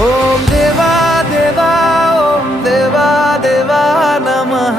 ॐ देवा देवा ॐ देवा देवा नमः।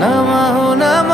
नमो नमः।